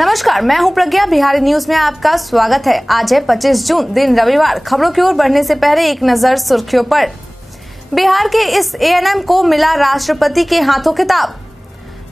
नमस्कार, मैं हूँ प्रज्ञा, बिहारी न्यूज़ में आपका स्वागत है। आज है 25 जून, दिन रविवार। खबरों की ओर बढ़ने से पहले एक नज़र सुर्खियों पर। बिहार के इस एएनएम को मिला राष्ट्रपति के हाथों खिताब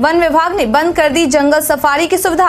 वन विभाग ने बंद कर दी जंगल सफारी की सुविधा।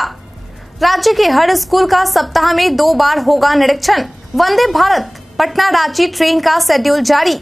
राज्य के हर स्कूल का सप्ताह में दो बार होगा निरीक्षण। वंदे भारत, पटना रांची ट्रेन का शेड्यूल जारी।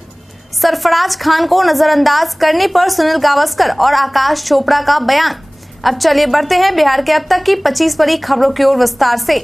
सरफराज खान को नजरअंदाज करने पर सुनील गावस्कर और आकाश चोपड़ा का बयान। अब चलिए बढ़ते हैं बिहार के अब तक की 25 बड़ी खबरों की ओर विस्तार से।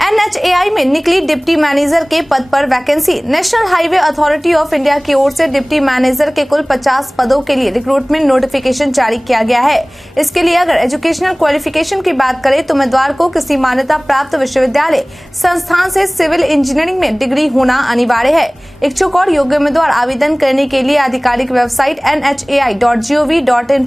एनएचएआई में निकली डिप्टी मैनेजर के पद पर vacancy. National Highway Authority of India की ओर से डिप्टी मैनेजर के कुल 50 पदों के लिए रिक्रूटमेंट नोटिफिकेशन जारी किया गया है। इसके लिए अगर एजुकेशनल क्वालिफिकेशन की बात करें तो उम्मीदवार को किसी मान्यता प्राप्त विश्वविद्यालय संस्थान से सिविल इंजीनियरिंग में डिग्री होना अनिवार्य है। इच्छुक और योग्य उम्मीदवार आवेदन करने के लिए आधिकारिक वेबसाइट एन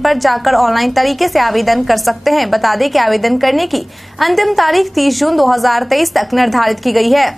पर जाकर ऑनलाइन तरीके से आवेदन कर सकते हैं। बता दें कि आवेदन करने की अंतिम तारीख तीस जून दो तक निर्धारित की गई है।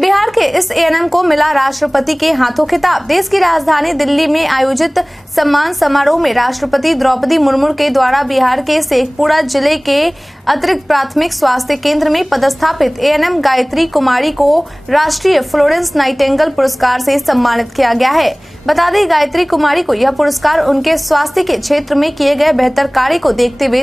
बिहार के इस एएनएम को मिला राष्ट्रपति के हाथों खिताब। देश की राजधानी दिल्ली में आयोजित सम्मान समारोह में राष्ट्रपति द्रौपदी मुर्मू के द्वारा बिहार के शेखपुरा ज़िले के अतिरिक्त प्राथमिक स्वास्थ्य केंद्र में पदस्थापित एएनएम गायत्री कुमारी को राष्ट्रीय फ्लोरेंस नाइटेंगल पुरस्कार से सम्मानित किया गया है। बता दें, गायत्री कुमारी को यह पुरस्कार उनके स्वास्थ्य के क्षेत्र में किए गए बेहतर कार्य को देखते हुए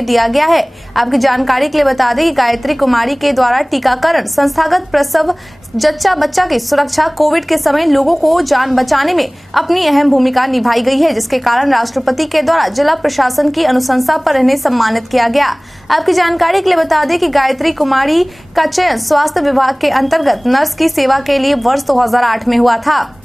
दिया गया है। आपकी जानकारी के लिए बता दें गायत्री कुमारी के द्वारा टीकाकरण, संस्थागत प्रसव, जच्चा बच्चा की सुरक्षा, कोविड के समय लोगों को जान बचाने में अपनी अहम भूमिका निभाई गई है, जिसके कारण राष्ट्रपति के द्वारा जिला प्रशासन की अनुशंसा पर इन्हें सम्मानित किया गया। आपकी जानकारी के लिए बता दें कि गायत्री कुमारी का चयन स्वास्थ्य विभाग के अंतर्गत नर्स की सेवा के लिए वर्ष 2008 में हुआ था।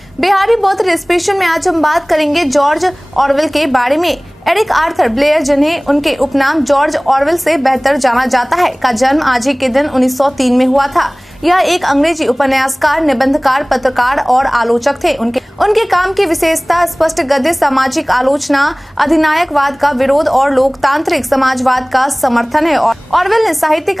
बिहारी बौद्ध स्पेशल में आज हम बात करेंगे जॉर्ज ऑरवेल के बारे में। एरिक आर्थर ब्लेयर, जिन्हें उनके उपनाम जॉर्ज ऑरवेल से बेहतर जाना जाता है, का जन्म आज ही के दिन 1903 में हुआ था। यह एक अंग्रेज़ी उपन्यासकार, निबंधकार, पत्रकार और आलोचक थे। उनके उनके काम की विशेषता, स्पष्ट गद्य, सामाजिक आलोचना, अधिनायकवाद का विरोध और लोकतांत्रिक समाजवाद का समर्थन है और ऑरवेल ने साहित्यिक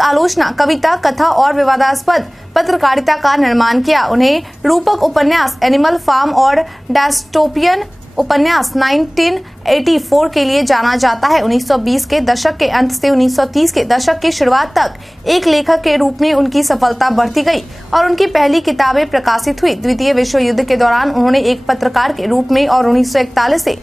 आलोचना, कविता, कथा और विवादास्पद पत्रकारिता का निर्माण किया। उन्हें रूपक उपन्यास, एनिमल फार्म और डेस्टोपियन उपन्यास 1984 के लिए जाना जाता है। 1920 के दशक के अंत से 1930 के दशक की शुरुआत तक एक लेखक के रूप में उनकी सफलता बढ़ती गई और उनकी पहली किताबें प्रकाशित हुई। द्वितीय विश्व युद्ध के दौरान उन्होंने एक पत्रकार के रूप में और 1941 से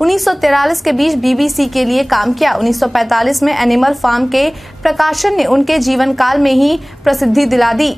1943 के बीच बीबीसी के लिए काम किया। 1945 में एनिमल फार्म के प्रकाशन ने उनके जीवन काल में ही प्रसिद्धि दिला दी।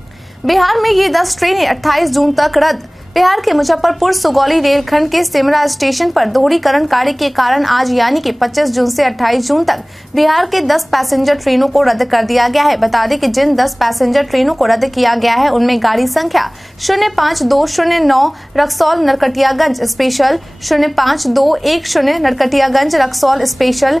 बिहार में ये 10 ट्रेनें 28 जून तक रद्द बिहार के मुजफ्फरपुर सुगौली रेलखंड के सिमरा स्टेशन पर दोहरीकरण कार्य के कारण आज यानी कि 25 जून से 28 जून तक बिहार के 10 पैसेंजर ट्रेनों को रद्द कर दिया गया है। बता दें कि जिन 10 पैसेंजर ट्रेनों को रद्द किया गया है, उनमें गाड़ी संख्या शून्य पाँच दो शून्य नौ रक्सौल नरकटियागंज स्पेशल, शून्य पाँच दो एक शून्य नरकटियागंज रक्सौल स्पेशल,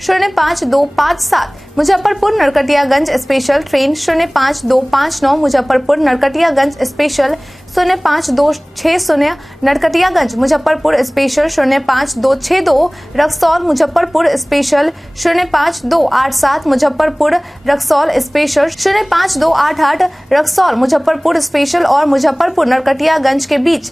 शून्य पाँच दो पाँच सात मुजफ्फरपुर नरकटियागंज स्पेशल, ट्रेन शून्य पाँच दो पाँच नौ मुजफ्फरपुर नरकटियागंज स्पेशल शून्य पाँच दो छह शून्य नरकटियागंज मुजफ्फरपुर स्पेशल शून्य पाँच दो छह दो रक्सौल मुजफ्फरपुर स्पेशल शून्य पाँच दो आठ सात मुजफ्फरपुर रक्सौल स्पेशल शून्य पाँच दो आठ आठ रक्सौल मुजफ्फरपुर स्पेशल और मुजफ्फरपुर नरकटियागंज के बीच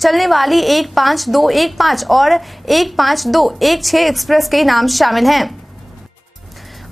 चलने वाली एक पाँच दो एक पाँच और एक पाँच दो एक छह एक्सप्रेस के नाम शामिल हैं।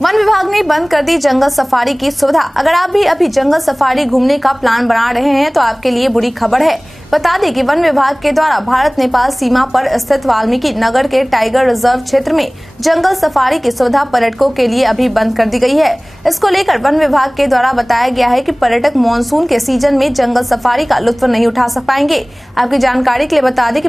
वन विभाग ने बंद कर दी जंगल सफारी की सुविधा। अगर आप भी अभी जंगल सफारी घूमने का प्लान बना रहे हैं तो आपके लिए बुरी खबर है। बता दें कि वन विभाग के द्वारा भारत, नेपाल सीमा पर स्थित वाल्मीकि नगर के टाइगर रिज़र्व क्षेत्र में जंगल सफारी की सुविधा पर्यटकों के लिए अभी बंद कर दी गई है। इसको लेकर वन विभाग के द्वारा बताया गया है कि पर्यटक मानसून के सीज़न में जंगल सफारी का लुत्फ नहीं उठा सक पाएँगे। आपकी जानकारी के लिए बता दें कि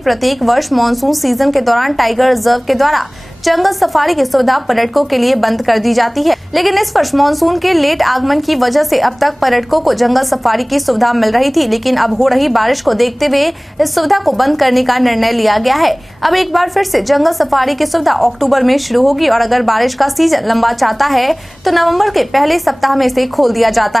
प्रत्येक वर्ष मानसून सीज़न के दौरान टाइगर रिज़र्व के द्वारा जंगल सफारी की सुविधा पर्यटकों के लिए बंद कर दी जाती है। लेकिन इस वर्ष मानसून के लेट आगमन की वजह से अब तक पर्यटकों को जंगल सफारी की सुविधा मिल रही थी, लेकिन अब हो रही बारिश को देखते हुए इस सुविधा को बंद करने का निर्णय लिया गया है। अब एक बार फिर से जंगल सफारी की सुविधा अक्टूबर में शुरू होगी और अगर बारिश का सीज़न लंबा चाहता है तो नवंबर के पहले सप्ताह में इसे खोल दिया जाता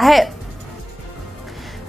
है।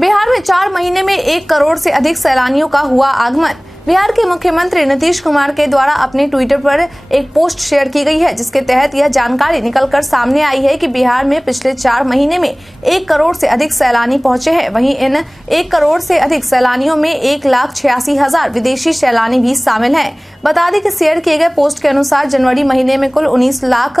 बिहार में चार महीने में एक करोड़ से अधिक सैलानियों का हुआ आगमन। बिहार के मुख्यमंत्री नीतीश कुमार के द्वारा अपने ट्विटर पर एक पोस्ट शेयर की गई है, जिसके तहत यह जानकारी निकलकर सामने आई है कि बिहार में पिछले चार महीने में एक करोड़ से अधिक सैलानी पहुँचे हैं। वहीं इन एक करोड़ से अधिक सैलानियों में एक लाख छियासी हज़ार विदेशी सैलानी भी शामिल हैं। बता दें कि शेयर किए गए पोस्ट के अनुसार जनवरी महीने में कुल उन्नीस लाख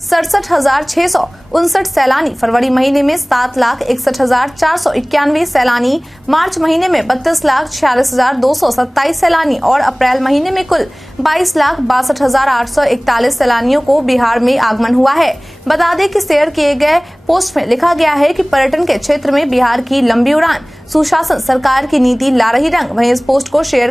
सड़सठ हज़ार छह सौ उनसठ सैलानी, फरवरी महीने में सात लाख इकसठ हज़ार चार सौ इक्यानवे सैलानी, मार्च महीने में बत्तीस लाख छियालीस हज़ार दो सौ सत्ताईस सैलानी और अप्रैल महीने में कुल बाईस लाख बासठ हज़ार आठ सौ इकतालीस सैलानियों को बिहार में आगमन हुआ है। बता दें कि शेयर किए गए पोस्ट में लिखा गया है कि पर्यटन के क्षेत्र में बिहार की लंबी उड़ान सुशासन सरकार की नीति ला रही रंग। वहीं इस पोस्ट को शेयर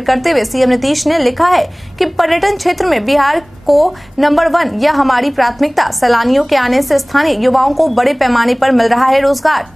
करते हुए सीएम नीतीश ने लिखा है कि पर्यटन क्षेत्र में बिहार को नंबर वन यह हमारी प्राथमिकता सैलानियों के आने से स्थानीय युवाओं को बड़े पैमाने पर मिल रहा है रोज़गार।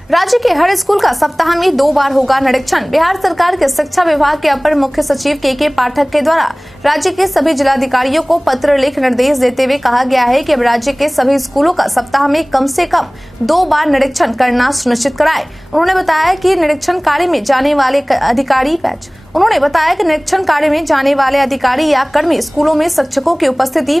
राज्य के हर स्कूल का सप्ताह में दो बार होगा निरीक्षण। बिहार सरकार के शिक्षा विभाग के अपर मुख्य सचिव के के पाठक के द्वारा राज्य के सभी जिलाधिकारियों को पत्र लिख निर्देश देते हुए कहा गया है कि अब राज्य के सभी स्कूलों का सप्ताह में कम से कम दो बार निरीक्षण करना सुनिश्चित कराए। उन्होंने बताया की निरीक्षण कार्य में जाने वाले अधिकारी पैच उन्होंने बताया कि निरीक्षण कार्य में जाने वाले अधिकारी या कर्मी स्कूलों में शिक्षकों की उपस्थिति,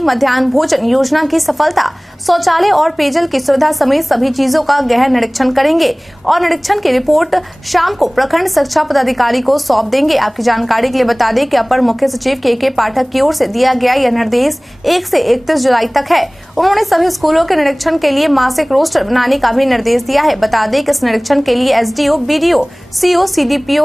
मध्यान्ह भोजन योजना की सफलता, शौचालय और पेयजल की सुविधा समेत सभी चीज़ों का गहन निरीक्षण करेंगे और निरीक्षण की रिपोर्ट शाम को प्रखंड शिक्षा पदाधिकारी को सौंप देंगे। आपकी जानकारी के लिए बता दें कि अपर मुख्य सचिव के के पाठक की ओर से दिया गया यह निर्देश एक से इकतीस जुलाई तक है। उन्होंने सभी स्कूलों के निरीक्षण के लिए मासिक रोस्टर बनाने का भी निर्देश दिया है। बता दें कि इस निरीक्षण के लिए एसडीओ, बीडीओ, सीओ, सीडीपीओ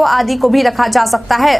आदि को भी रखा जा सकता है।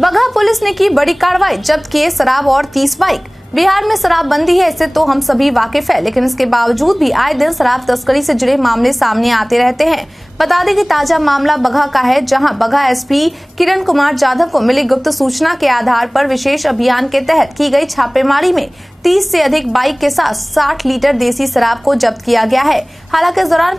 बगहा पुलिस ने की बड़ी कार्रवाई, जब्त किए शराब और तीस बाइक। बिहार में शराबबंदी है, इससे तो हम सभी वाकिफ है, लेकिन इसके बावजूद भी आए दिन शराब तस्करी से जुड़े मामले सामने आते रहते हैं। बता दें कि ताज़ा मामला बगहा का है, जहाँ बगहा एसपी किरण कुमार जाधव को मिली गुप्त सूचना के आधार पर विशेष अभियान के तहत की गई छापेमारी में 30 से अधिक बाइक के साथ 60 लीटर देसी शराब को जब्त किया गया है। हालाँकि इस दौरान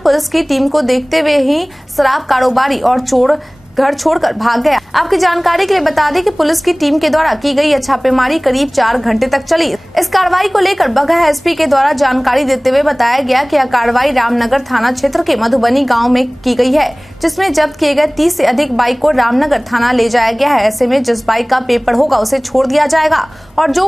पुलिस की टीम को देखते हुए ही शराब कारोबारी और चोर घर छोड़कर भाग गया। आपकी जानकारी के लिए बता दें कि पुलिस की टीम के द्वारा की गई छापेमारी करीब चार घंटे तक चली। इस कार्रवाई को लेकर बगहा एसपी के द्वारा जानकारी देते हुए बताया गया कि यह कार्रवाई रामनगर थाना क्षेत्र के मधुबनी गाँव में की गई है, जिसमें जब्त किए गए तीस से अधिक बाइक को रामनगर थाना ले जाया गया है। ऐसे में जिस बाइक का पेपर होगा उसे छोड़ दिया जाएगा और जो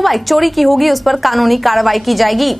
बाइक चोरी की होगी उस पर कानूनी कार्रवाई की जाएगी।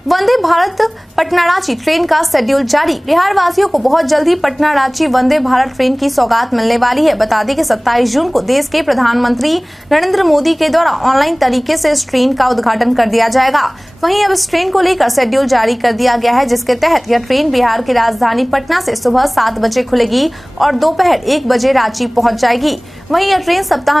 वंदे भारत पटना रांची ट्रेन का शेड्यूल जारी। बिहार वासियों को बहुत जल्दी पटना रांची वंदे भारत ट्रेन की सौगात मिलने वाली है। बता दें कि 27 जून को देश के प्रधानमंत्री नरेंद्र मोदी के द्वारा ऑनलाइन तरीके से इस ट्रेन का उद्घाटन कर दिया जाएगा। वहीं अब इस ट्रेन को लेकर शेड्यूल जारी कर दिया गया है, जिसके तहत यह ट्रेन बिहार की राजधानी पटना से सुबह सात बजे खुलेगी और दोपहर एक बजे रांची पहुँच जाएगी। वहीं यह ट्रेन सप्ताह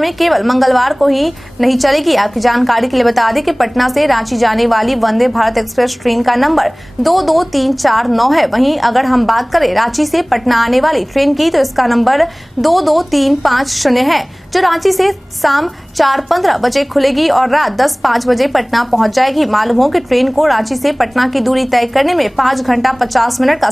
में केवल मंगलवार को ही नहीं चलेगी। आपकी जानकारी के लिए बता दें कि पटना से रांची जाने वाली वंदे भारत एक्सप्रेस ट्रेन का नंबर दो दो तीन चार नौ है। वहीं अगर हम बात करें रांची से पटना आने वाली ट्रेन की तो इसका नंबर दो दो तीन पाँच शून्य है, जो रांची से शाम चार पंद्रह बजे खुलेगी और रात दस पाँच बजे पटना पहुँच जाएगी। मालूम हो कि ट्रेन को रांची से पटना की दूरी तय करने में पाँच घंटा पचास मिनट का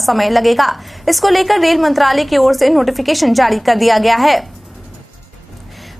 समय लगेगा। इसको लेकर रेल मंत्रालय की ओर से नोटिफिकेशन जारी कर दिया गया है।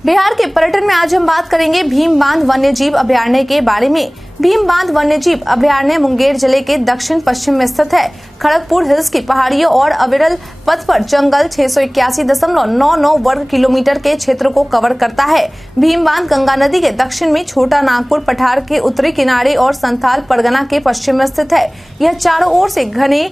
बिहार के पर्यटन में आज हम बात करेंगे भीम बाँध वन्य जीव अभ्यारण्य के बारे में। भीम बाँध वन्य जीव अभ्यारण्य मुंगेर ज़िले के दक्षिण पश्चिम में स्थित है। खड़गपुर हिल्स की पहाड़ियों और अविरल पथ पर जंगल छह वर्ग किलोमीटर के क्षेत्र को कवर करता है। भीम बाँध गंगा नदी के दक्षिण में छोटा नागपुर पठार के उत्तरी किनारे और संथाल परगना के पश्चिम में स्थित है। यह चारों ओर से घने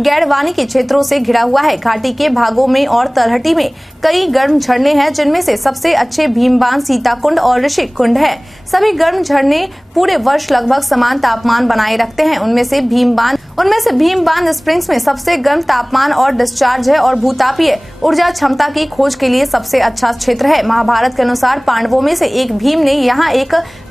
गैरवानी के क्षेत्रों से घिरा हुआ है। घाटी के भागों में और तलहटी में कई गर्म झरने हैं, जिनमें से सबसे अच्छे भीम बाँध सीता कुंड और ऋषि कुंड है। सभी गर्म झरने पूरे वर्ष लगभग समान तापमान बनाए रखते हैं। उनमें से भीम बाँध उनमें से भीम बाँध स्प्रिंग्स में सबसे गर्म तापमान और डिस्चार्ज है और भूतापीय ऊर्जा क्षमता की खोज के लिए सबसे अच्छा क्षेत्र है। महाभारत के अनुसार पांडवों में से एक भीम ने यहाँ एक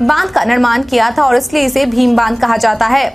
बाँध का निर्माण किया था और इसलिए इसे भीम बाँध कहा जाता है।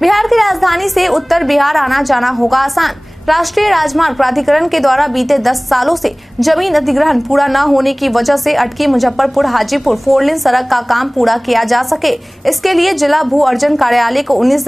बिहार की राजधानी से उत्तर बिहार आना जाना होगा आसान। राष्ट्रीय राजमार्ग प्राधिकरण के द्वारा बीते 10 सालों से ज़मीन अधिग्रहण पूरा न होने की वजह से अटकी मुजफ्फरपुर, हाजीपुर, फोरलेन सड़क का काम पूरा किया जा सके। इसके लिए जिला भू अर्जन कार्यालय को उन्नीस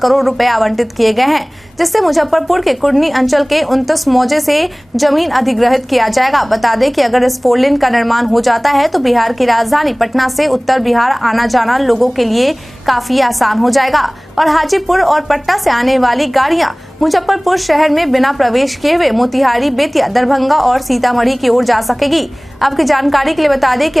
करोड़ रुपए आवंटित किए गए हैं। जिससे मुजफ्फरपुर के कुर्नी अंचल के उनतीस मौजे से ज़मीन अधिग्रहित किया जाएगा। बता दें कि अगर इस फोर लेन का निर्माण हो जाता है तो बिहार की राजधानी पटना से उत्तर बिहार आना जाना लोगों के लिए काफ़ी आसान हो जाएगा। और हाजीपुर और पटना से आने वाली गाड़ियाँ मुजफ्फरपुर शहर में बिना प्रवेश किए हुए मोतिहारी, बेतिया, दरभंगा और सीतामढ़ी की ओर जा सकेगी। आपकी जानकारी के लिए बता दें कि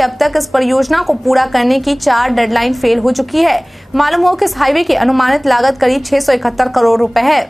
अब तक इस परियोजना को पूरा करने की चार डेडलाइन फेल हो चुकी है। मालूम हो कि इस हाईवे की अनुमानित लागत करीब छह सौ इकहत्तर करोड़ रुपए है।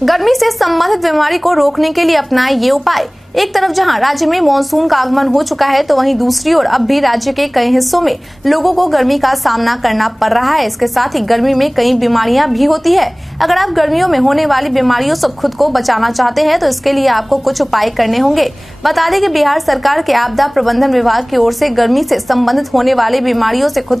गर्मी से संबंधित बीमारी को रोकने के लिए अपनाए ये उपाय। एक तरफ़ जहाँ राज्य में मानसून का आगमन हो चुका है तो वहीं दूसरी ओर अब भी राज्य के कई हिस्सों में लोगों को गर्मी का सामना करना पड़ रहा है। इसके साथ ही गर्मी में कई बीमारियाँ भी होती है। अगर आप गर्मियों में होने वाली बीमारियों से खुद को बचाना चाहते हैं तो इसके लिए आपको कुछ उपाय करने होंगे। बता दें कि बिहार सरकार के आपदा प्रबंधन विभाग की ओर से गर्मी से संबंधित होने वाली बीमारियों से खुद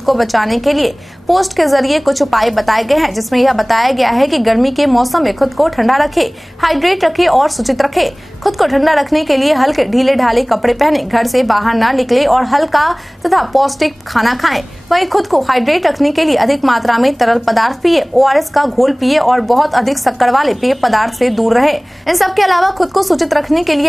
को बचाने के लिए पोस्ट के ज़रिए कुछ उपाय बताए गए हैं, जिसमें यह बताया गया है कि गर्मी के मौसम में खुद को ठंडा रखे, हाइड्रेट रखे और सूचित रखे। खुद को ठंडा रखने के लिए हल्के ढीले ढाले कपड़े पहने, घर से बाहर न निकले और हल्का तथा पौष्टिक खाना खाएँ। वहीं खुद को हाइड्रेट रखने के लिए अधिक मात्रा में तरल पदार्थ पिए ओ का घोल पिए और बहुत अधिक शक्कर वाले पेय पदार्थ से दूर रहे। इन सब के अलावा खुद को सूचित रखने के लिए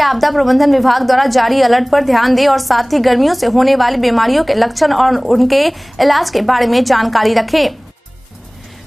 आपदा प्रबंधन विभाग द्वारा जारी अलर्ट पर ध्यान दे और साथ ही गर्मियों से होने वाली बीमारियों के लक्षण और उनके इलाज के बारे में जानकारी रखें।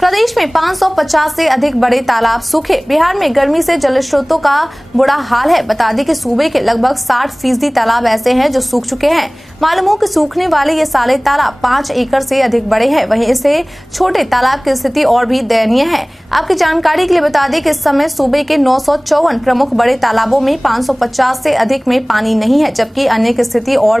प्रदेश में 550 से अधिक बड़े तालाब सूखे। बिहार में गर्मी से जल स्रोतों का बुरा हाल है। बता दें कि सूबे के लगभग 60 फ़ीसदी तालाब ऐसे हैं जो सूख चुके हैं। मालूम हो कि सूखने वाले ये साले तालाब पाँच एकड़ से अधिक बड़े हैं। वहीं इसे छोटे तालाब की स्थिति और भी दयनीय है। आपकी जानकारी के लिए बता दें कि इस समय सूबे के नौ सौ चौवन प्रमुख बड़े तालाबों में 550 से अधिक में पानी नहीं है, जबकि अन्य की स्थिति और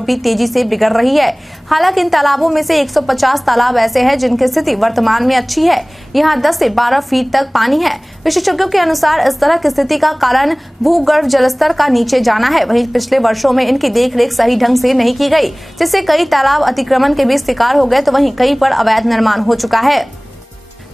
भी तेज़ी से बिगड़ रही है। हालाँकि इन तालाबों में से 150 तालाब ऐसे हैं जिनकी स्थिति वर्तमान में अच्छी है। यहाँ 10 से 12 फीट तक पानी है। विशेषज्ञों के अनुसार इस तरह की स्थिति का कारण भूगर्भ जलस्तर का नीचे जाना है। वहीं पिछले वर्षों में इनकी देखरेख सही ढंग से नहीं की गई, जिससे कई तालाब अतिक्रमण के भी शिकार हो गए तो वहीं कई पर अवैध निर्माण हो चुका है।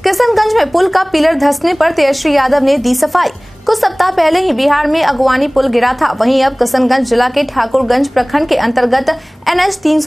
किशनगंज में पुल का पिलर धसने पर तेजश्री यादव ने दी सफ़ाई। कुछ सप्ताह पहले ही बिहार में अगवानी पुल गिरा था। वहीं अब किशनगंज जिला के ठाकुरगंज प्रखंड के अंतर्गत एन एच तीन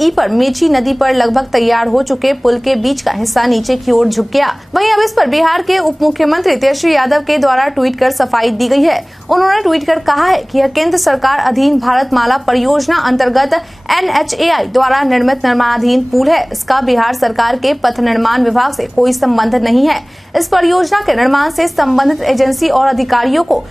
ई पर मेची नदी पर लगभग तैयार हो चुके पुल के बीच का हिस्सा नीचे की ओर झुक गया। वहीं अब इस पर बिहार के उप मुख्यमंत्री तेजस्वी यादव के द्वारा ट्वीट कर सफ़ाई दी गई है। उन्होंने ट्वीट कर कहा है कि यह केंद्र सरकार अधीन भारत माला परियोजना अंतर्गत NHAI द्वारा निर्मित निर्माणाधीन पुल है। इसका बिहार सरकार के पथ निर्माण विभाग से कोई संबंध नहीं है। इस परियोजना के निर्माण से संबंधित एजेंसी अधिकारियों को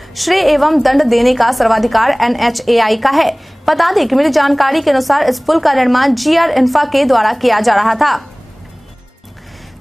श्रेय एवं दंड देने का सर्वाधिकार एनएचएआई का है। बता दें कि मिली जानकारी के अनुसार इस पुल का निर्माण जी इन्फा के द्वारा किया जा रहा था।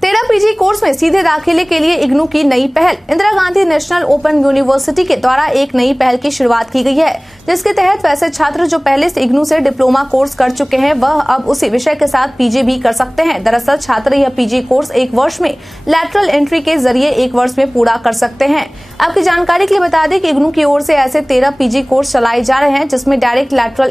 तेरह पीजी कोर्स में सीधे दाखिले के लिए इग्नू की नई पहल। Indira Gandhi National Open University के द्वारा एक नई पहल की शुरुआत की गई है, जिसके तहत वैसे छात्र जो पहले से इग्नू से डिप्लोमा कोर्स कर चुके हैं, वह अब उसी विषय के साथ पीजी भी कर सकते हैं। दरअसल छात्र यह पीजी कोर्स एक वर्ष में लैटरल एंट्री के ज़रिए एक वर्ष में पूरा कर सकते हैं। आपकी जानकारी के लिए बता दें कि इग्नू की ओर से ऐसे तेरह पीजी कोर्स चलाए जा रहे हैं, जिसमें डायरेक्ट लैटरल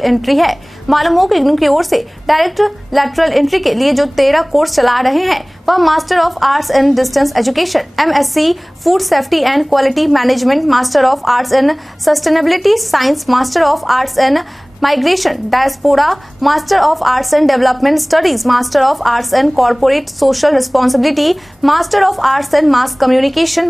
एंट्री है। मालूम हो कि इग्नू की ओर से डायरेक्ट लैटरल एंट्री के लिए जो तेरह कोर्स चला रहे हैं for Master of Arts in Distance Education, MSc Food Safety and Quality Management, Master of Arts in Sustainability Science, Master of Arts in migration diaspora master of arts and development studies master of arts and corporate social responsibility master of arts and mass communication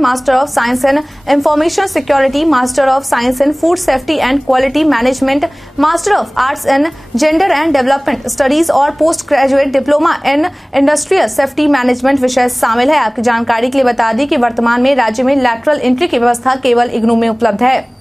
master of science and information security master of science and food safety and quality management master of arts and gender and development studies और post graduate diploma in industrial safety management विषय शामिल है। आपकी जानकारी के लिए बता दी कि वर्तमान में राज्य में लैटरल एंट्री की व्यवस्था केवल इग्नू में उपलब्ध है।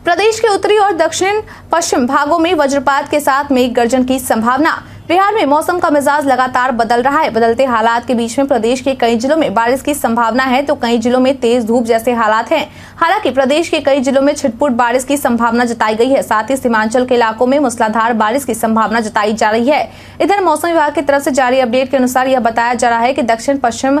प्रदेश के उत्तरी और दक्षिण पश्चिम भागों में वज्रपात के साथ मेघ गर्जन की संभावना बिहार में मौसम का मिजाज लगातार बदल रहा है। बदलते हालात के बीच में प्रदेश के कई जिलों में बारिश की संभावना है तो कई जिलों में तेज धूप जैसे हालात हैं। हालाँकि प्रदेश के कई जिलों में छिटपुट बारिश की संभावना जताई गई है। साथ ही सीमांचल के इलाकों में मूसलाधार बारिश की संभावना जताई जा रही है। इधर मौसम विभाग की तरफ़ से जारी अपडेट के अनुसार यह बताया जा रहा है की दक्षिण पश्चिम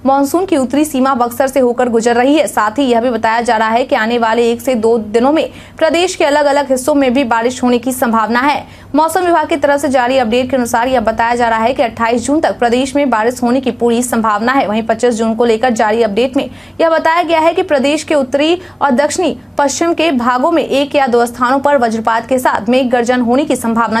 मानसून की उत्तरी सीमा बक्सर से होकर गुजर रही है। साथ ही यह भी बताया जा रहा है की आने वाले एक से दो दिनों में प्रदेश के अलग अलग हिस्सों में भी बारिश होने की संभावना है। मौसम विभाग की तरफ़ से जारी अपडेट के अनुसार यह बताया जा रहा है कि 28 जून तक प्रदेश में बारिश होने की पूरी संभावना है। वहीं 25 जून को लेकर जारी अपडेट में यह बताया गया है कि प्रदेश के उत्तरी और दक्षिणी पश्चिम के भागों में एक या दो स्थानों पर वज्रपात के साथ मेघ गर्जन होने की संभावना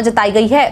जताई गई है।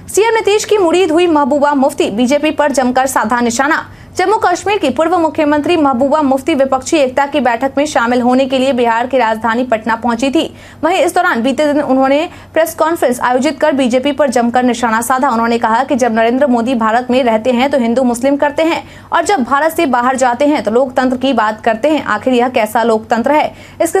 सीएम नीतीश की मुरीद हुई महबूबा मुफ्ती बीजेपी पर जमकर साधा निशाना। जम्मू कश्मीर की पूर्व मुख्यमंत्री महबूबा मुफ्ती विपक्षी एकता की बैठक में शामिल होने के लिए बिहार की राजधानी पटना पहुँची थी। वहीं इस दौरान बीते दिन उन्होंने प्रेस कॉन्फ्रेंस आयोजित कर बीजेपी पर जमकर निशाना साधा। उन्होंने कहा कि जब नरेंद्र मोदी भारत में रहते हैं तो हिंदू मुस्लिम करते हैं और जब भारत से बाहर जाते हैं तो लोकतंत्र की बात करते हैं। आखिर यह कैसा लोकतंत्र है? इसके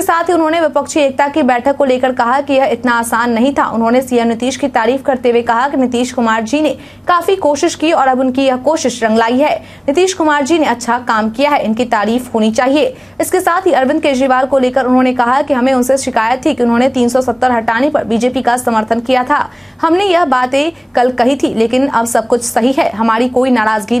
साथ ही उन्होंने विपक्षी एकता की बैठक को लेकर कहा कि यह इतना आसान नहीं था। उन्होंने सीएम नीतीश की तारीफ़ करते हुए कहा कि नीतीश कुमार जी ने काफ़ी कोशिश की और अब उनकी यह कोशिश रंग लाई है नीतीश कुमार जी ने अच्छा काम किया है, इनकी तारीफ़ होनी चाहिए। इसके साथ ही अरविंद केजरीवाल को लेकर उन्होंने कहा कि हमें उनसे शिकायत थी कि उन्होंने 370 हटाने पर बीजेपी का समर्थन किया था। हमने यह बातें कल कही थी, लेकिन अब सब कुछ सही है, हमारी कोई नाराज़गी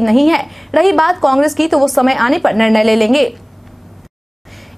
नहीं है। रही बात कांग्रेस की तो वो समय आने पर निर्णय ले लेंगे।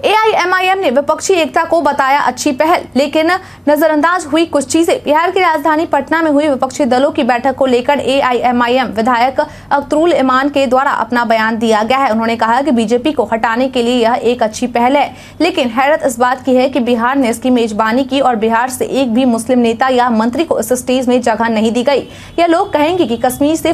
एआईएमआईएम ने विपक्षी एकता को बताया अच्छी पहल, लेकिन नजरअंदाज हुई कुछ चीज़ें। बिहार की राजधानी पटना में हुई विपक्षी दलों की बैठक को लेकर एआईएमआईएम विधायक अख्तरुल ईमान के द्वारा अपना बयान दिया गया है। उन्होंने कहा कि बीजेपी को हटाने के लिए यह एक अच्छी पहल है, लेकिन हैरत इस बात की है कि बिहार ने इसकी मेजबानी की और बिहार से एक भी मुस्लिम नेता या मंत्री को इस स्टेज में जगह नहीं दी गई। यह लोग कहेंगे कि कश्मीर से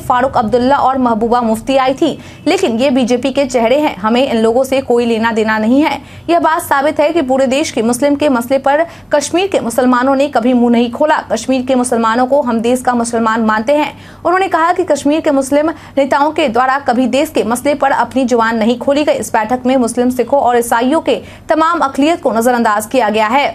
फारूक अब्दुल्ला और महबूबा मुफ्ती आई थी, लेकिन ये बीजेपी के चेहरे हैं। हमें इन लोगों से कोई लेना देना नहीं है। यह बात साबित है कि पूरे देश के मुस्लिम के मसले पर कश्मीर के मुसलमानों ने कभी मुँह नहीं खोला। कश्मीर के मुसलमानों को हम देश का मुसलमान मानते हैं। उन्होंने कहा कि कश्मीर के मुस्लिम नेताओं के द्वारा कभी देश के मसले पर अपनी ज़ुबान नहीं खोली गई। इस बैठक में मुस्लिम सिखों और ईसाइयों के तमाम अकलियत को नजरअंदाज किया गया है।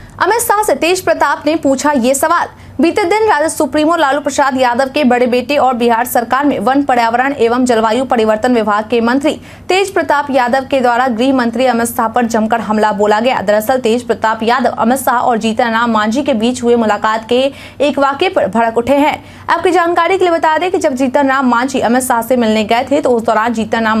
अमित शाह से तेज प्रताप ने पूछा ये सवाल। बीते दिन राजद सुप्रीमो लालू प्रसाद यादव के बड़े बेटे और बिहार सरकार में वन पर्यावरण एवं जलवायु परिवर्तन विभाग के मंत्री तेज प्रताप यादव के द्वारा गृह मंत्री अमित शाह पर जमकर हमला बोला गया। दरअसल तेज प्रताप यादव, अमित शाह और जीतन राम मांझी के बीच हुए मुलाकात के एक वाक्य पर भड़क उठे हैं। आपकी जानकारी के लिए बता दें कि जब जीतन राम मांझी अमित शाह से मिलने गए थे तो उस दौरान जीतन राम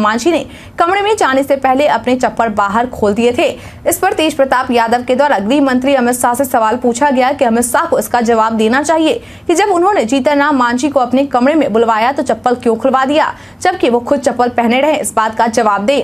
मांझी ने कमरे में जाने से पहले अपने चप्पल बाहर खोल दिए थे। इस पर तेज प्रताप यादव के द्वारा गृह मंत्री अमित शाह से सवाल पूछा गया कि अमित शाह को इसका जवाब देना चाहिए कि जब उन्होंने जीतन राम मांझी को अपने कमरे में बुलवाया तो चप्पल क्यों खुलवा दिया? जबकि वो खुद चप्पल पहने रहे, इस बात का जवाब दे।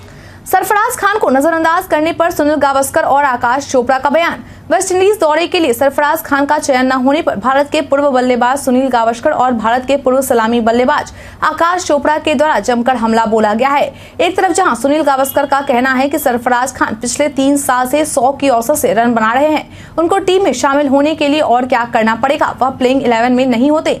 सरफराज खान को नजरअंदाज करने पर सुनील गावस्कर और आकाश चोपड़ा का बयान। वेस्टइंडीज दौरे के लिए सरफराज खान का चयन न होने पर भारत के पूर्व बल्लेबाज सुनील गावस्कर और भारत के पूर्व सलामी बल्लेबाज आकाश चोपड़ा के द्वारा जमकर हमला बोला गया है। एक तरफ़ जहाँ सुनील गावस्कर का कहना है कि सरफराज खान पिछले तीन साल से सौ की औसत से रन बना रहे हैं। उनको टीम में शामिल होने के लिए और क्या करना पड़ेगा, वह प्लेइंग इलेवन में नहीं होते,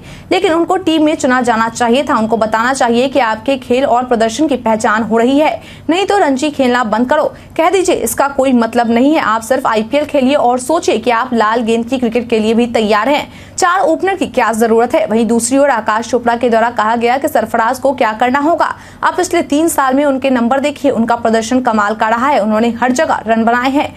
लेकिन उनको टीम में चुना जाना चाहिए था। उनको बताना चाहिए की आपके खेल और प्रदर्शन की पहचान हो रही है, नहीं तो रणजी खेलना बंद करो। कह दीजिए, इसका कोई मतलब नहीं है। आप सिर्फ़ आईपीएल खेलिए और सोचिए कि आप लाल गेंद की क्रिकेट के लिए भी तैयार हैं। चार ओपनर की क्या ज़रूरत है? वहीं दूसरी ओर आकाश चोपड़ा के द्वारा कहा गया कि सरफराज को क्या करना होगा? आप पिछले तीन साल में उनके नंबर देखिए, उनका प्रदर्शन कमाल का रहा है। उन्होंने हर जगह रन बनाए हैं।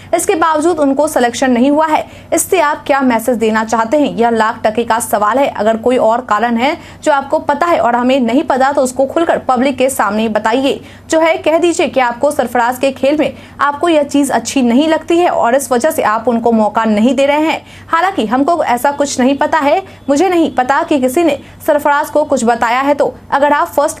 इसके बावजूद उनको सिलेक्शन नहीं हुआ है। इससे आप क्या मैसेज देना चाहते हैं? यह लाख टके का सवाल है। अगर कोई और कारण है जो आपको पता है और हमें नहीं पता तो उसको खुलकर पब्लिक के सामने बताइए। जो है, कह दीजिए कि आपको सरफराज के खेल में आपको यह चीज़ अच्छी नहीं लगती है और इस वजह से आप उनको मौका नहीं दे रहे हैं। हालाँकि हमको ऐसा कुछ नहीं पता है, मुझे नहीं पता कि किसी ने सरफराज को कुछ बताया है तो अगर आप फ़र्स्ट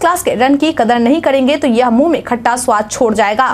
क्लास के रन की कदर नहीं करेंगे तो यह मुँह में खट्टा स्वाद छोड़ जाएगा।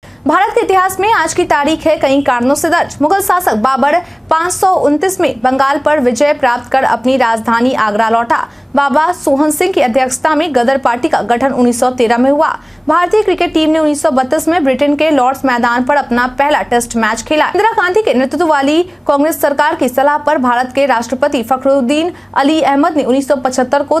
भारत के इतिहास में आज की तारीख है, कई कारणों से दर्ज। मुगल शासक बाबर पाँच सौ उनतीस में बंगाल पर विजय प्राप्त कर अपनी राजधानी आगरा लौटा। बाबा सोहन सिंह की अध्यक्षता में गदर पार्टी का गठन 1913 में हुआ। भारतीय क्रिकेट टीम ने 1932 में ब्रिटेन के लॉर्ड्स मैदान पर अपना पहला टेस्ट मैच खेला। इंदिरा गांधी के नेतृत्व वाली कांग्रेस सरकार की सलाह पर भारत के राष्ट्रपति फखरुद्दीन अली अहमद ने 1975 को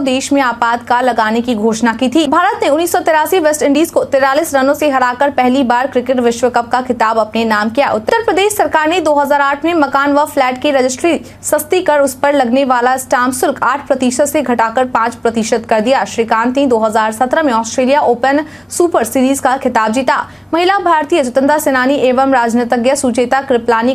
देश में आपातकाल लगाने की घोषणा की थी। भारत ने उन्नीस सौ तिरासी वेस्ट इंडीज को तिरालीस रनों से हराकर पहली बार क्रिकेट विश्व कप का खिताब अपने नाम किया। उत्तर प्रदेश सरकार ने 2008 में मकान व फ्लैट की रजिस्ट्री सस्ती कर उस पर लगने वाला स्टाम्प शुल्क आठ प्रतिशत ऐसी घटाकर पाँच प्रतिशत कर दिया। श्रीकांत ने 2017 में ऑस्ट्रेलिया ओपन सुपर सीरीज़ का खिताब जीता। महिला भारतीय स्वतंत्रता सेनानी एवं राजनीतिज्ञ सुचेता कृपलानी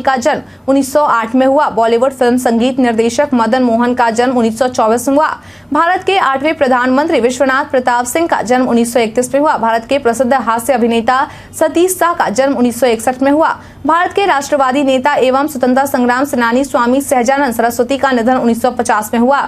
का जन्म 1908 में हुआ। बॉलीवुड फ़िल्म संगीत निर्देशक मदन मोहन का जन्म 1924 में हुआ। भारत के आठवें प्रधानमंत्री विश्वनाथ प्रताप सिंह का जन्म 1931 में हुआ। भारत के प्रसिद्ध हास्य अभिनेता सतीश शाह का जन्म उन्नीस सौ इकसठ में हुआ। भारत के राष्ट्रवादी नेता एवं स्वतंत्रता संग्राम सेनानी स्वामी सहजानंद सरस्वती का निधन उन्नीस सौ पचास में हुआ।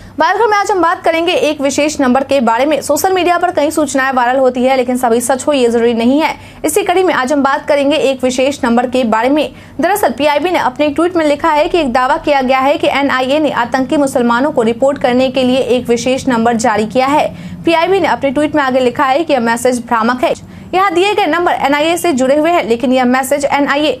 बालघर में आज हम बात करेंगे एक विशेष नंबर के बारे में। सोशल मीडिया पर कई सूचनाएँ वायरल होती है, लेकिन सभी सच हो ये ज़रूरी नहीं है। इसी कड़ी में आज हम बात करेंगे एक विशेष नंबर के बारे में। दरअसल पीआईबी ने अपने ट्वीट में लिखा है कि एक दावा किया गया है कि एनआईए ने आतंकी मुसलमानों को रिपोर्ट करने के लिए एक विशेष नंबर जारी किया है। पीआईबी ने अपने ट्वीट में आगे लिखा है की यह मैसेज भ्रामक है। यहाँ दिए गए नंबर एनआईए से जुड़े हुए हैं, लेकिन यह मैसेज एनआईए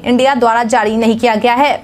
इंडिया द्वारा जारी नहीं किया गया है।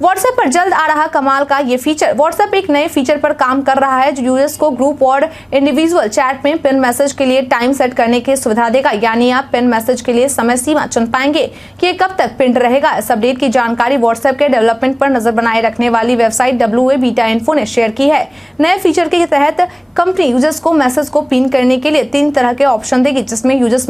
व्हाट्सएप पर जल्द आ रहा कमाल का ये फीचर व्हाट्सएप एक नए फीचर पर काम कर रहा है, जो यूज़र्स को ग्रुप और इंडिविजुअल चैट में पिन मैसेज के लिए टाइम सेट करने की सुविधा देगा। यानी आप पिन मैसेज के लिए समय सीमा चुन पाएँगे कि कब तक पिन रहेगा। इस अपडेट की जानकारी व्हाट्सएप के डेवलपमेंट पर नज़र बनाए रखने वाली वेबसाइट डब्ल्यू बीटा इन्फो ने शेयर की है। नए फीचर के तहत कंपनी यूज़र्स को मैसेज को पिन करने के लिए तीन तरह के ऑप्शन देगी, जिसमें यूज़र्स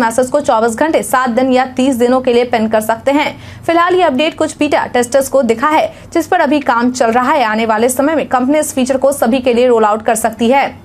मैसेज को 24 घंटे, सात दिन या 30 दिनों के लिए पिन कर सकते हैं। फ़िलहाल ये अपडेट कुछ बीटा टेस्टर्स को दिखा है, जिस पर अभी काम चल रहा है। आने वाले समय में कंपनी इस फीचर को सभी के लिए रोल आउट कर सकती है।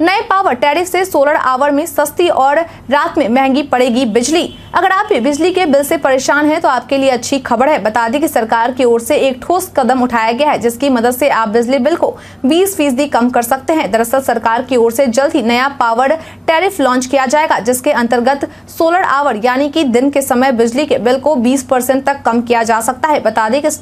नए पावर टैरिफ से सोलर आवर में सस्ती और रात में महँगी पड़ेगी बिजली। अगर आप भी बिजली के बिल से परेशान हैं तो आपके लिए अच्छी खबर है। बता दें कि सरकार की ओर से एक ठोस कदम उठाया गया है, जिसकी मदद से आप बिजली बिल को 20 फ़ीसदी कम कर सकते हैं। दरअसल सरकार की ओर से जल्द ही नया पावर टैरिफ लॉन्च किया जाएगा, जिसके अंतर्गत सोलर आवर, यानी कि दिन के समय बिजली के बिल को बीस परसेंट तक कम किया जा सकता है। बता दें कि इस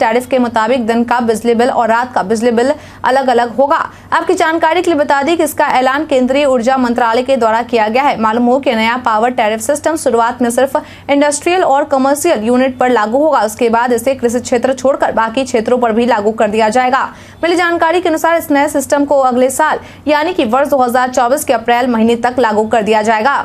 टैरिफ के मुताबिक दिन का बिजली बिल और रात का बिजली बिल अलग अलग होगा। आपकी जानकारी के लिए बता दें कि इसका ऐलान केंद्रीय ऊर्जा मंत्रालय के द्वारा किया गया है। मालूम हो कि नया पावर टैरिफ सिस्टम शुरुआत में सिर्फ़ इंडस्ट्रियल और कमर्शियल यूनिट पर लागू होगा। उसके बाद इसे कृषि क्षेत्र छोड़कर बाकी क्षेत्रों पर भी लागू कर दिया जाएगा। मिली जानकारी के अनुसार इस नए सिस्टम को अगले साल, यानी कि वर्ष 2024 के अप्रैल महीने तक लागू कर दिया जाएगा।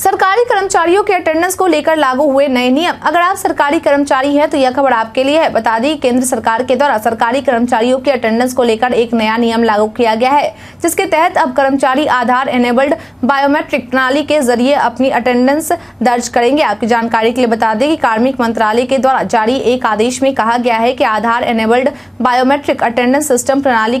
सरकारी कर्मचारियों के अटेंडेंस को लेकर लागू हुए नए नियम। अगर आप सरकारी कर्मचारी हैं तो यह खबर आपके लिए है। बता दी, केंद्र सरकार के द्वारा सरकारी कर्मचारियों के अटेंडेंस को लेकर एक नया नियम लागू किया गया है, जिसके तहत अब कर्मचारी आधार एनेबल्ड बायोमेट्रिक प्रणाली के ज़रिए अपनी अटेंडेंस दर्ज करेंगे। आपकी जानकारी के लिए बता दें कि कार्मिक मंत्रालय के द्वारा जारी एक आदेश में कहा गया है कि Aadhaar enabled biometric attendance system प्रणाली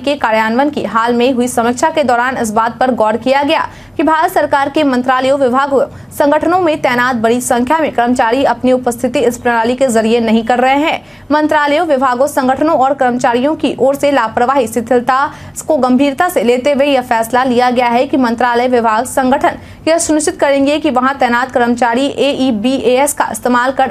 के कार्यान्वयन की हाल में हुई समीक्षा के दौरान इस बात पर गौर किया गया। कि भारत सरकार के मंत्रालयों, विभागों, संगठनों में तैनात बड़ी संख्या में कर्मचारी अपनी उपस्थिति इस प्रणाली के ज़रिए नहीं कर रहे हैं। मंत्रालयों, विभागों, संगठनों और कर्मचारियों की ओर से लापरवाही, शिथिलता को गंभीरता से लेते हुए यह फैसला लिया गया है कि मंत्रालय, विभाग, संगठन यह सुनिश्चित करेंगे कि वहाँ तैनात कर्मचारी ए बी ए एस का इस्तेमाल कर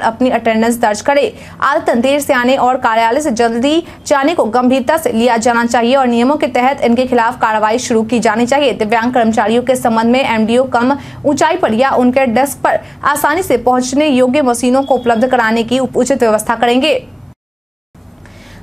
अपनी अटेंडेंस दर्ज करे। आदतन देर से आने और कार्यालय से जल्दी जाने को गंभीरता से लिया जाना चाहिए और नियमों के तहत इनके खिलाफ कार्रवाई शुरू की जानी चाहिए। दिव्यांग कर्मचारियों के संबंध में एमडीओ कम ऊंचाई पर या उनके डेस्क पर आसानी से पहुँचने योग्य मशीनों को उपलब्ध कराने की उचित व्यवस्था करेंगे।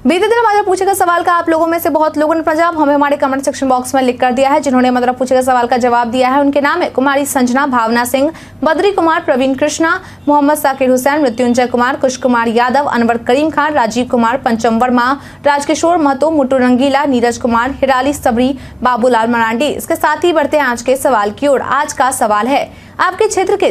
बीते दिन हमारे पूछे गए सवाल का आप लोगों में से बहुत लोगों ने अपना जवाब हमें हमारे कमेंट सेक्शन बॉक्स में लिख कर दिया है, जिन्होंने मतलब पूछे गए सवाल का जवाब दिया है। उनके नाम है कुमारी संजना, भावना सिंह, बद्री कुमार, प्रवीण कृष्णा, मोहम्मद साकिर हुसैन, मृत्युंजय कुमार कुश कुमार यादव, अनवर करीम खान, राजीव कुमार, पंचम वर्मा, राजकिशोर महतो, मुटू रंगीला, नीरज कुमार, हिराली सबरी, बाबूलाल मरांडी। इसके साथ ही बढ़ते हैं आज के सवाल की ओर। आज का सवाल है आपके क्षेत्र के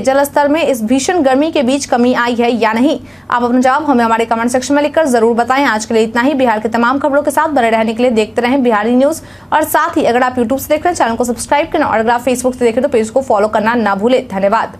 जलस्तर में इस भीषण गर्मी के बीच कमी आई है या नहीं? आप अपना जवाब हमें हमारे कमेंट सेक्शन में लिखकर ज़रूर बताएँ। आज के लिए इतना ही। बिहार के तमाम खबरों के साथ बने रहने के लिए देखते रहें बिहारी न्यूज़। और साथ ही अगर आप यूट्यूब से देख रहे हैं, चैनल को सब्सक्राइब करना और अगर आप फेसबुक से देखें तो पेज को फॉलो करना ना भूले। धन्यवाद।